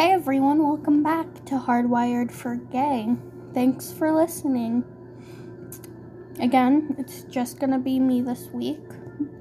Hey everyone, welcome back to Hardwired for Gay. Thanks for listening. Again, it's just gonna be me this week,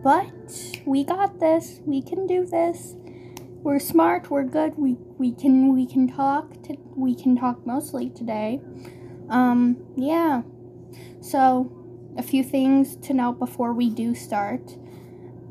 but we got this. We can do this. We're smart. We're good. We we can we can talk. To, we can talk mostly today. Um, yeah. So, a few things to note before we do start.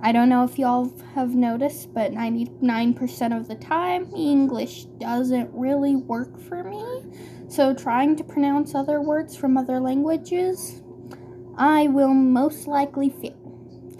I don't know if y'all have noticed, but 99% of the time, English doesn't really work for me. So, trying to pronounce other words from other languages, I will most likely fail.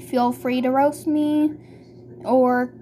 Feel free to roast me or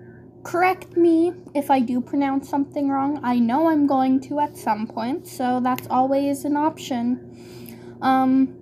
correct me if I do pronounce something wrong. I know I'm going to at some point, so that's always an option. Um,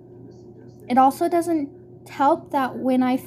it also doesn't help that when I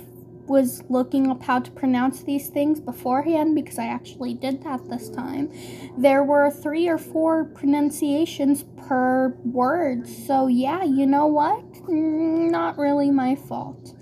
was looking up how to pronounce these things beforehand because I actually did that this time. There were three or four pronunciations per word. So, yeah, you know what? Not really my fault.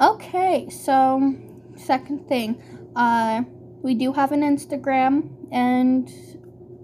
Okay, so second thing, uh, we do have an Instagram and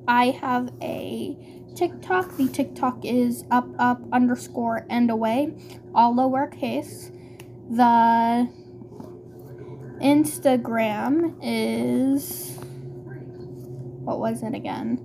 I have a TikTok. The TikTok is up, up, underscore, and away, all lowercase. The Instagram is what was it again?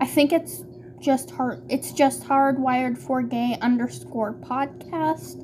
I think it's just hard it's just hardwired for gay underscore podcast.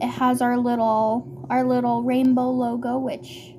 It has our little our little rainbow logo which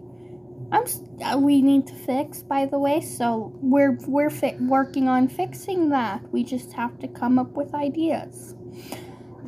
I'm uh, we need to fix by the way, so we're we're fi- working on fixing that. We just have to come up with ideas.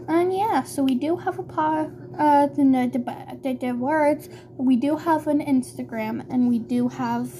And yeah, so we do have a pod uh, the, the, the, the words. We do have an Instagram and we do have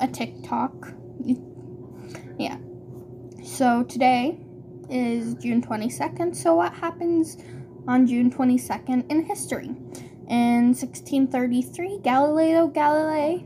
a TikTok. Yeah. So today is June 22nd. So, what happens on June 22nd in history? In 1633, Galileo Galilei.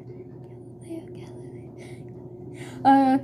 Uh,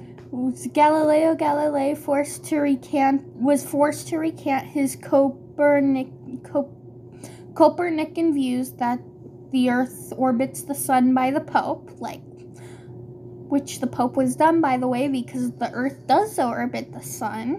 Galileo Galilei forced to recant was forced to recant his Copernic, Cop, Copernican views that the Earth orbits the Sun by the Pope, like which the Pope was done, by the way, because the Earth does orbit the Sun.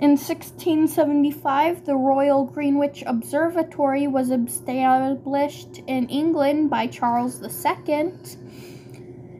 In 1675, the Royal Greenwich Observatory was established in England by Charles II.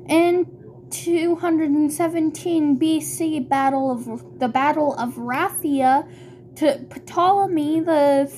In 217 BC, Battle of the Battle of Raphia, to Ptolemy the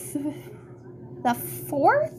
the fourth?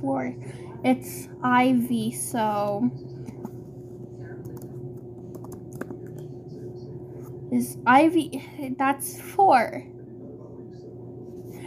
Fourth. It's ivy so. Is ivy that's four.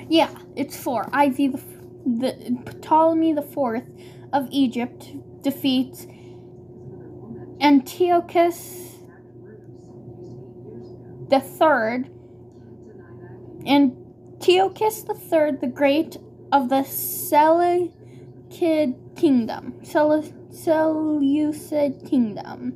Yeah it's four. Ivy the, the ptolemy the fourth of egypt defeats antiochus the third. Antiochus the third the great of the Seleucid kingdom. Seleucid kingdom.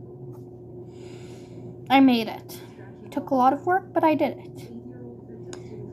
I made it. Took a lot of work, but I did it.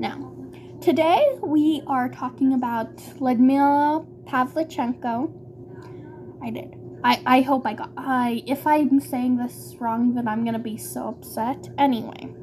Now, today we are talking about Lyudmila Pavlichenko. I did. I, I hope I got I if I'm saying this wrong then I'm gonna be so upset. Anyway.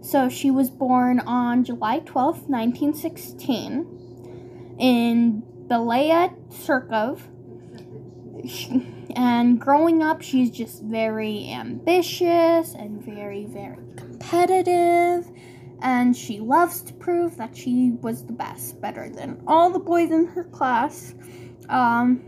So she was born on July 12th, 1916 in Belaya Tserkov. And growing up, she's just very ambitious and very, very competitive. And she loves to prove that she was the best, better than all the boys in her class. Um,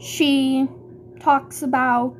she talks about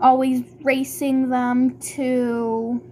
always racing them to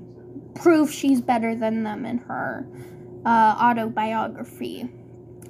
prove she's better than them in her uh, autobiography.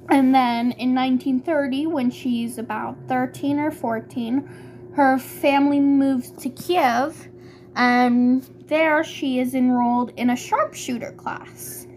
And then in 1930, when she's about 13 or 14, her family moves to Kiev, and there she is enrolled in a sharpshooter class.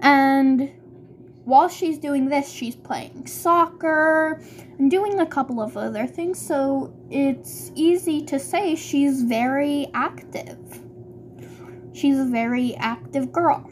And while she's doing this, she's playing soccer and doing a couple of other things, so it's easy to say she's very active. She's a very active girl.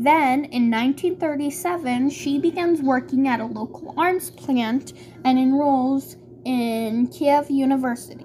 Then, in 1937, she begins working at a local arms plant and enrolls in Kiev University.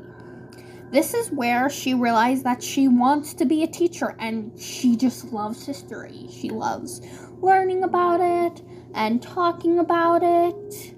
this is where she realized that she wants to be a teacher and she just loves history. She loves learning about it and talking about it.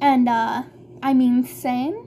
And, uh, I mean, same.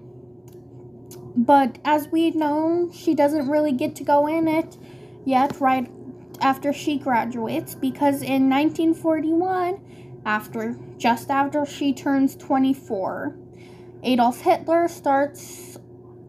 But as we know, she doesn't really get to go in it yet, right after she graduates, because in 1941, after just after she turns 24, Adolf Hitler starts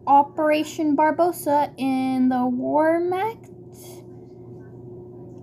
Operation Barbarossa in the Wehrmacht,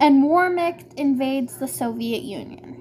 and Wehrmacht invades the Soviet Union.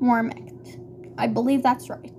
Wehrmacht. I believe that's right.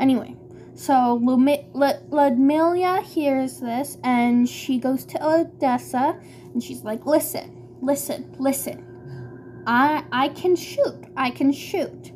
Anyway, so Ludmilla hears this and she goes to Odessa and she's like, "Listen, listen, listen. I I can shoot. I can shoot.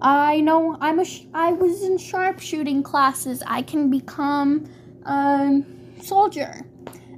I know I'm a sh- I was in sharpshooting classes. I can become a soldier."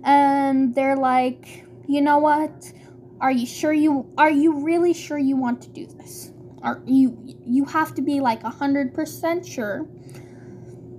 And they're like, "You know what? Are you sure you are you really sure you want to do this? Are you you have to be like a 100% sure."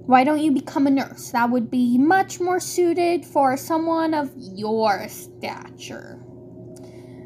Why don't you become a nurse? That would be much more suited for someone of your stature.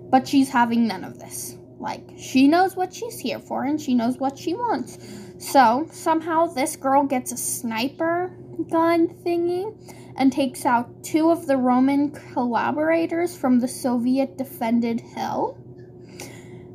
But she's having none of this. Like, she knows what she's here for and she knows what she wants. So, somehow, this girl gets a sniper gun thingy and takes out two of the Roman collaborators from the Soviet defended hill.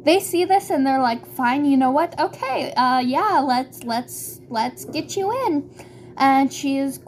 They see this and they're like, "Fine, you know what? Okay, uh, yeah, let's let's let's get you in." and she is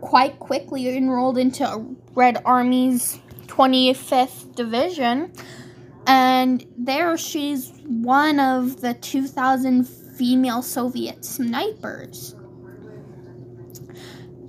quite quickly enrolled into Red Army's 25th Division. And there she's one of the 2,000 female Soviet snipers.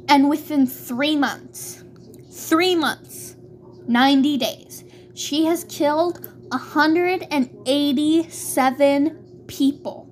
And within three months, three months, 90 days, she has killed 187 people.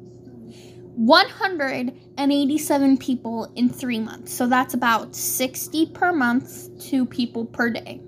187 people in three months. So that's about 60 per month, two people per day.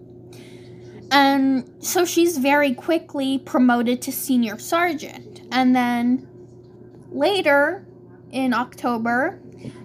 And so she's very quickly promoted to senior sergeant. And then later in October,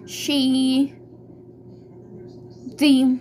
she. The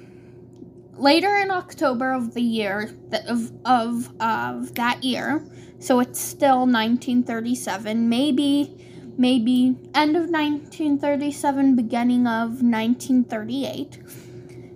later in October of the year of of of that year, so it's still 1937, maybe maybe end of 1937, beginning of 1938.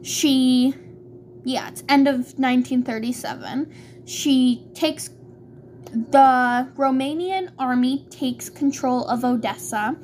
She, yeah, it's end of 1937. She takes the Romanian army takes control of Odessa,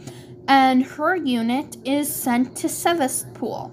and her unit is sent to Sevastopol.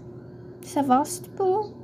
Sevastopol?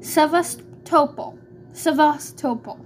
Sevastopol. Sevastopol.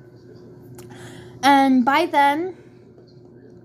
And by then,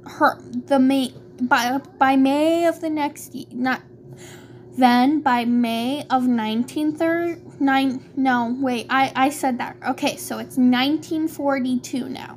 her the May by by May of the next not then by May of 1939 no wait I I said that. Okay so it's 1942 now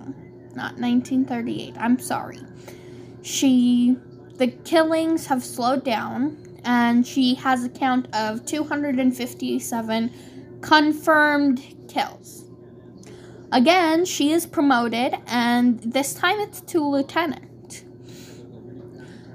not 1938 I'm sorry. She the killings have slowed down and she has a count of 257 confirmed kills. Again she is promoted and this time it's to lieutenant.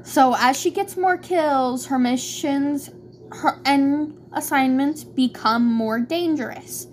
So as she gets more kills, her missions her and assignments become more dangerous.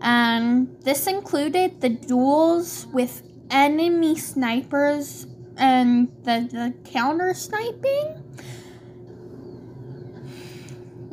And this included the duels with enemy snipers and the, the counter sniping.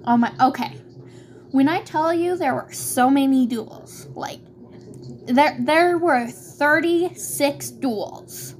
Oh my, okay. When I tell you there were so many duels, like there there were 36 duels.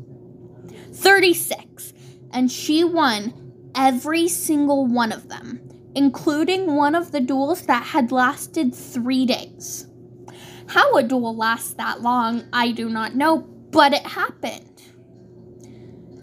36 and she won every single one of them, including one of the duels that had lasted three days. How a duel lasts that long, I do not know, but it happened.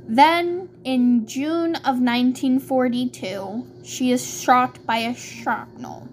Then, in June of 1942, she is shot by a shrapnel.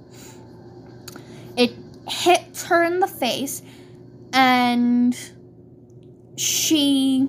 It hits her in the face, and she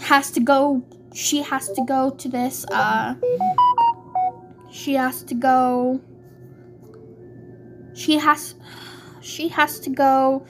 has to go she has to go to this uh she has to go she has she has to go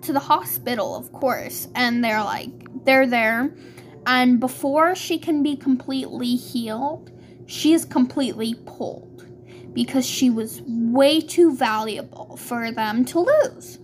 to the hospital of course and they're like they're there and before she can be completely healed she is completely pulled because she was way too valuable for them to lose.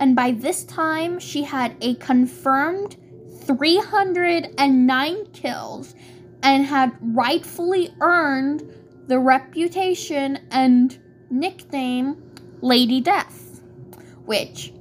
And by this time, she had a confirmed 309 kills and had rightfully earned the reputation and nickname Lady Death, which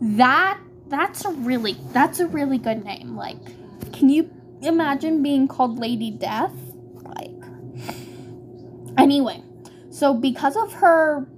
that that's a really that's a really good name. Like, can you imagine being called Lady Death? Like, anyway, so because of her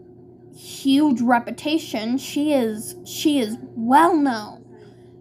huge reputation, she is she is well known,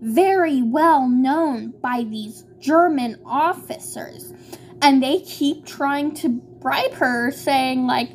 very well known by these German officers, and they keep trying to bribe her, saying like,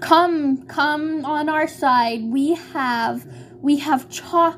"Come, come on our side. We have." We have cho-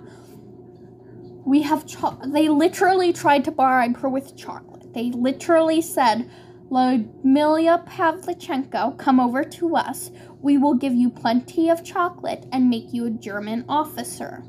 we have cho- they literally tried to bribe her with chocolate. They literally said, Ludmila Pavlichenko, come over to us. We will give you plenty of chocolate and make you a German officer.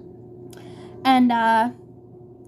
And uh,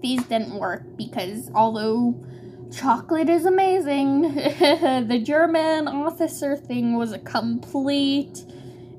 these didn't work because although chocolate is amazing, the German officer thing was a complete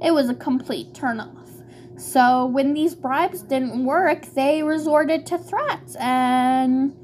it was a complete turn off. So when these bribes didn't work, they resorted to threats and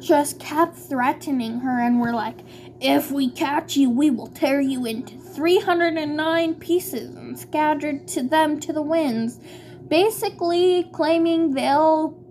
just kept threatening her and were like, if we catch you, we will tear you into 309 pieces and scattered to them to the winds. Basically, claiming they'll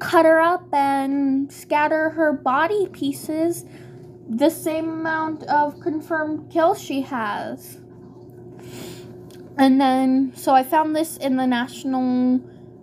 cut her up and scatter her body pieces the same amount of confirmed kills she has. And then, so I found this in the National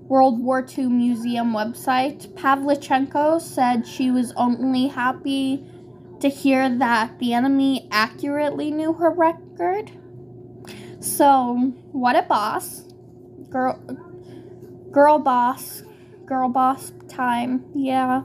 World War II Museum website. Pavlichenko said she was only happy to hear that the enemy accurately knew her record. So, what a boss. Girl girl boss. Girl boss time. Yeah.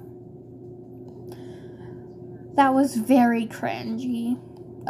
That was very cringy.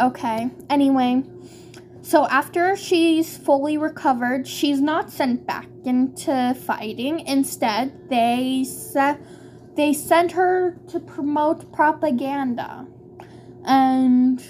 Okay. Anyway, so after she's fully recovered, she's not sent back into fighting. Instead, they se- they sent her to promote propaganda. And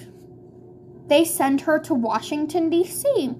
they send her to Washington D.C.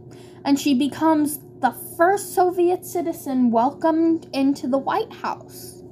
and she becomes the first Soviet citizen welcomed into the White House.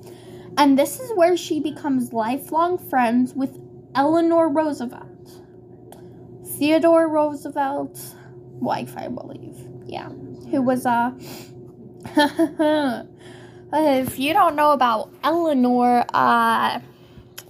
And this is where she becomes lifelong friends with Eleanor Roosevelt. Theodore Roosevelt's wife, I believe. Yeah, who was uh if you don't know about Eleanor, uh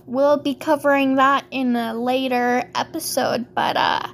we'll be covering that in a later episode, but uh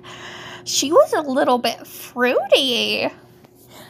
she was a little bit fruity.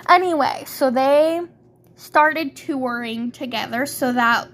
Anyway, so they started touring together so that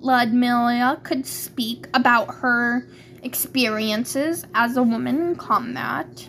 Ludmilla could speak about her experiences as a woman in combat.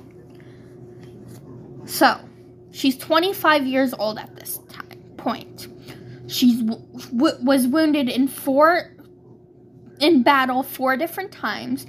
So, she's 25 years old at this time point. She's w- was wounded in four in battle four different times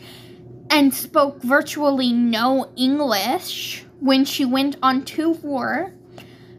and spoke virtually no English when she went on tour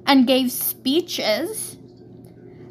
and gave speeches.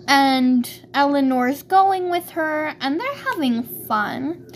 And Eleanor's going with her and they're having fun.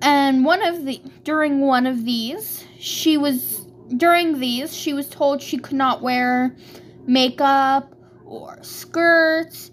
And one of the during one of these, she was during these, she was told she could not wear makeup or skirts,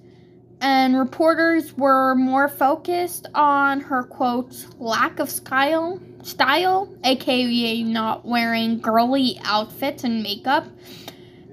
and reporters were more focused on her quote lack of style, style, aka not wearing girly outfits and makeup,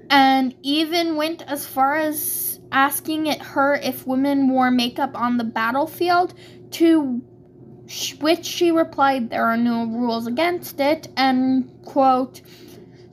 and even went as far as asking it her if women wore makeup on the battlefield to which she replied there are no rules against it, and, quote,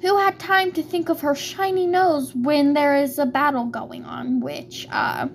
who had time to think of her shiny nose when there is a battle going on, which, uh,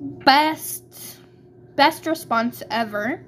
best, best response ever.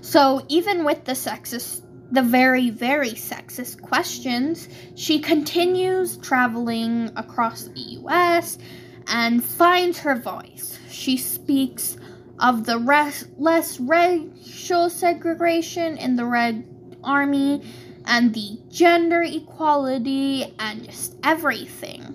So, even with the sexist, the very, very sexist questions, she continues traveling across the US and finds her voice. She speaks of the res- less racial segregation in the Red Army and the gender equality and just everything.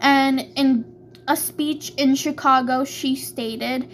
And in a speech in Chicago, she stated,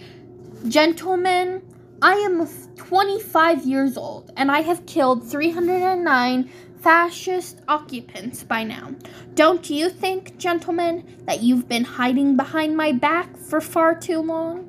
Gentlemen, I am 25 years old and I have killed 309 fascist occupants by now. Don't you think, gentlemen, that you've been hiding behind my back for far too long?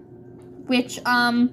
Which, um,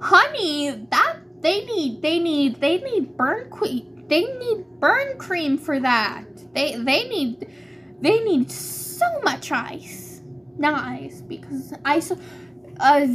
honey, that they need, they need, they need burn. They need burn cream for that. They, they need, they need so much ice, not ice, because ice, uh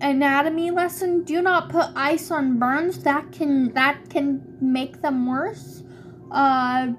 anatomy lesson do not put ice on burns. That can that can make them worse. Uh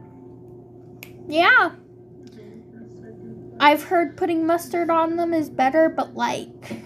yeah. I've heard putting mustard on them is better but like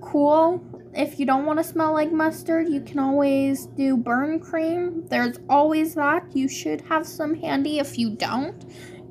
cool. If you don't want to smell like mustard you can always do burn cream. There's always that. You should have some handy. If you don't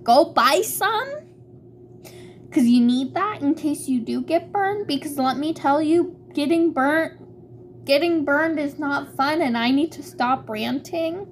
go buy some because you need that in case you do get burned because let me tell you getting burnt getting burned is not fun and i need to stop ranting.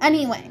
Anyway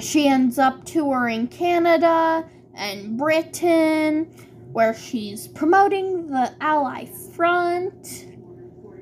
she ends up touring canada and britain where she's promoting the ally front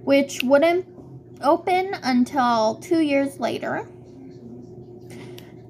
which wouldn't open until two years later.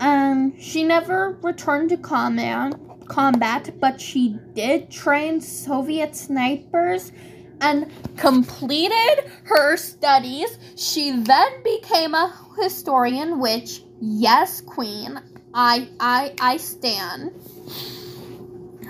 Um, she never returned to combat combat, but she did train Soviet snipers and completed her studies. She then became a historian, which yes, queen, I I I stand.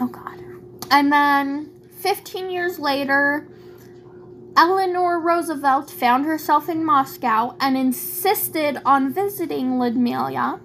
Oh god. And then 15 years later, Eleanor Roosevelt found herself in Moscow and insisted on visiting Lyudmila.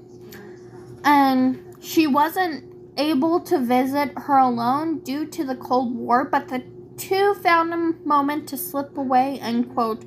And she wasn't able to visit her alone due to the Cold War, but the two found a moment to slip away and, quote,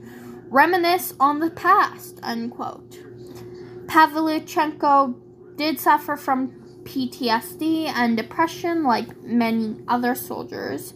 reminisce on the past, unquote. Pavlichenko did suffer from PTSD and depression like many other soldiers.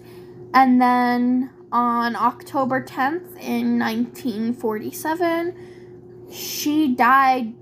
And then on October 10th in 1947, she died.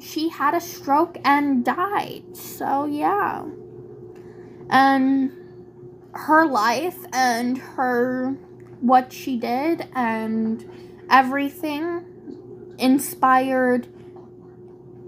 She had a stroke and died. So, yeah and her life and her what she did and everything inspired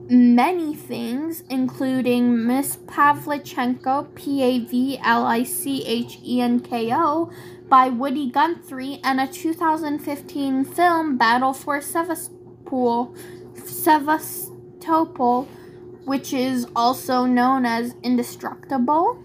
many things, including Miss Pavlichenko, P A V L I C H E N K O, by Woody Guthrie, and a 2015 film, Battle for Sevastopol, Sevastopol, which is also known as Indestructible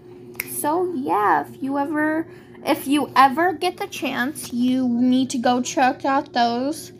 so yeah, if you ever if you ever get the chance, you need to go check out those.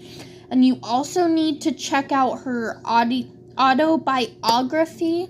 And you also need to check out her audio, autobiography.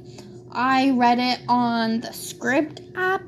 I read it on the Scribd app,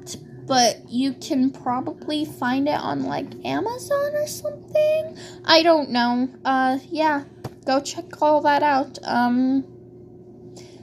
but you can probably find it on like Amazon or something. I don't know. Uh yeah, go check all that out. Um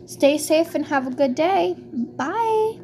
stay safe and have a good day. Bye.